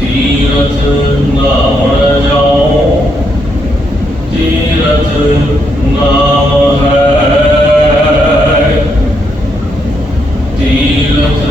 ਤੀਰਥ ਨਾਮ ਜਾਉ ਤੀਰਥ ਨਾਮ ਹੈ। ਤੀਰਥ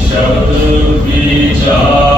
ਸ਼ਬਦ ਵਿਚਾਰ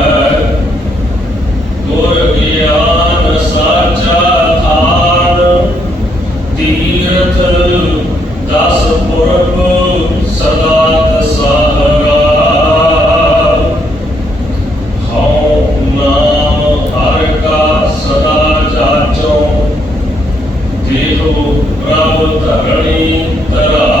ਧਰਣੀ ਤਰਾ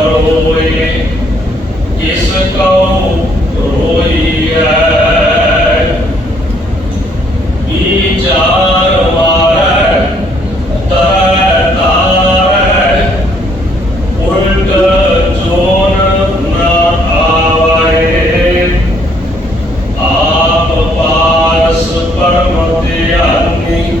ਮਤੇ ਆਨੀ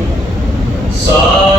ਸਾ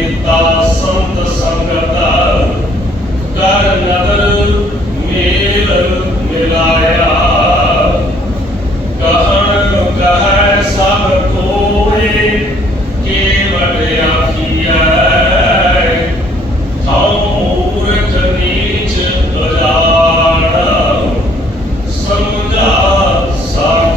Sentas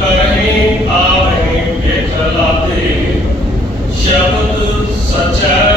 कहें आवे के चलाते शब्द सचा